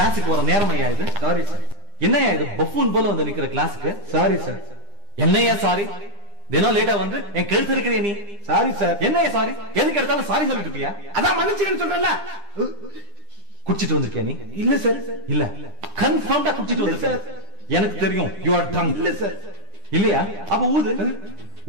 கிளாஸுக்கு போற நேரம் ஐயா இது? சாரி சார் என்னையா இது? பஃபூன் போல வந்து நிக்கிற கிளாஸுக்கு சாரி சார் என்னையா சாரி தினம் லேட்டா வந்து என் கழுத்து இருக்கிற நீ. சாரி சார் என்னையா சாரி எதுக்கு எடுத்தாலும் சாரி சொல்லிட்டு இருப்பியா அதான் மன்னிச்சுக்கன்னு சொல்றேன்ல. குடிச்சிட்டு வந்திருக்கியா நீ? இல்ல சார் இல்ல. கன்ஃபார்ம்டா குடிச்சிட்டு இல்ல வந்திருக்க எனக்கு தெரியும். யூ ஆர் ட்ரங்க் இல்ல சார் இல்லையா? அப்ப ஊது.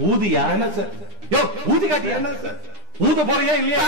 ஊதியா? என்ன சார் யோ ஊதி காட்டியா? என்ன சார் ஊத போறியா இல்லையா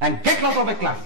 and get out of my class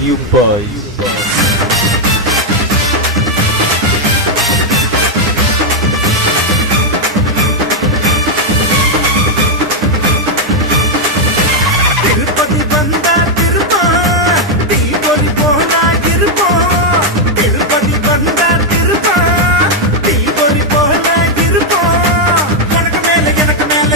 You boys.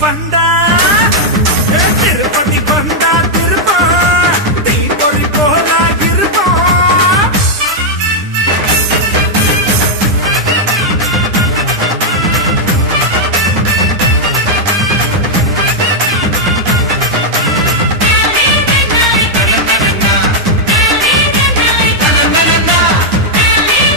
panda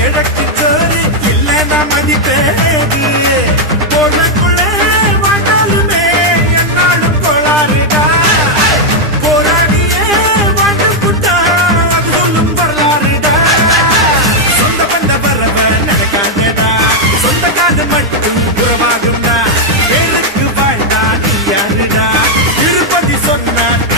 ஏழைக்கு சோறு இல்லைன்னா மணி பேரு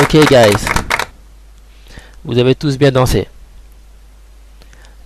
Ok, guys. Vous avez tous bien dansé.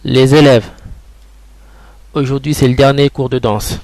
Les élèves, aujourd'hui c'est le dernier cours de danse.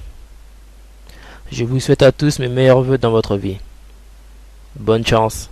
Je vous souhaite à tous mes meilleurs voeux dans votre vie. Bonne chance.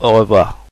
Au revoir.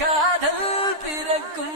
കാതൽ പിറക്കും.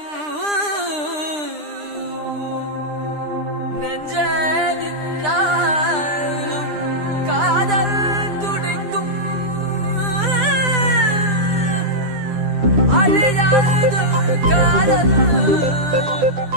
അഴിയാതു കാതൽ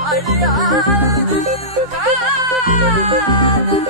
അഴിയാതു കാതൽ.